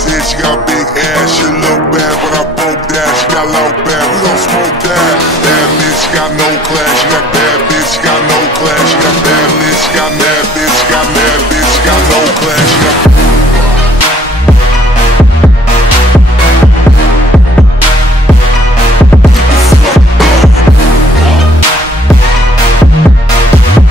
bitch, she got big ass. She look bad, but I broke that. She got low bad, we gon' smoke that. Bad bitch, got no class. She got bad bitch, she got no class. She got bad bitch, got mad bitch, got mad bitch, she got no class.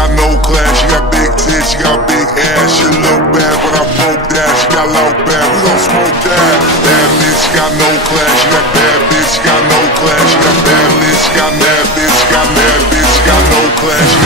got no class, she got big tits, she got big ass. She look bad, but I broke that, she got low bad, we gon' smoke that. Bad bitch, she got no class, she got bad bitch, she got no class. She got bad bitch, she got mad bitch, she got mad bitch, she got no class.